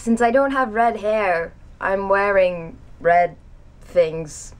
Since I don't have red hair, I'm wearing red things.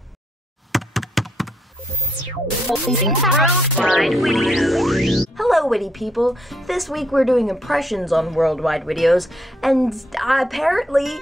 Hello, witty people. This week we're doing impressions on worldwide videos, and apparently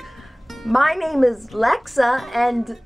my name is Lexa, and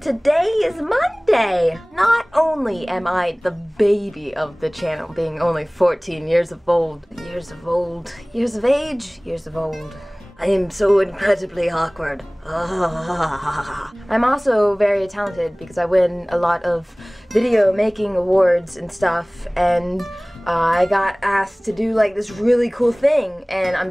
today is Monday. Not only am I the baby of the channel, being only 14 years of old, years of old, years of age, years of old. I am so incredibly awkward. I'm also very talented because I win a lot of video making awards and stuff and uh, I got asked to do like this really cool thing and I'm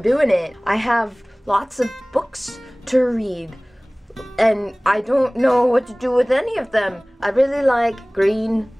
doing it. I have lots of books to read and I don't know what to do with any of them. I really like green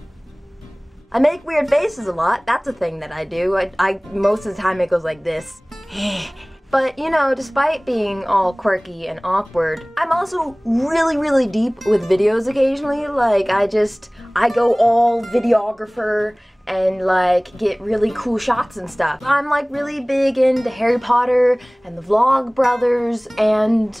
I make weird faces a lot. That's a thing that I do. I, I most of the time it goes like this. But, you know, despite being all quirky and awkward, I'm also really, really deep with videos occasionally. Like, I just, I go all videographer and, like, get really cool shots and stuff. I'm, like, really big into Harry Potter and the Vlog Brothers and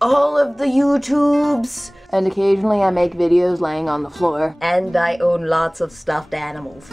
all of the YouTubes and occasionally I make videos laying on the floor. And I own lots of stuffed animals.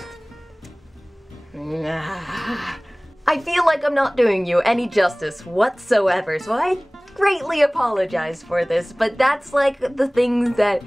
I feel like I'm not doing you any justice whatsoever, so I greatly apologize for this, but that's like the things that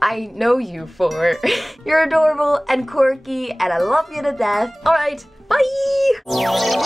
I know you for. You're adorable and quirky, and I love you to death. Alright, bye!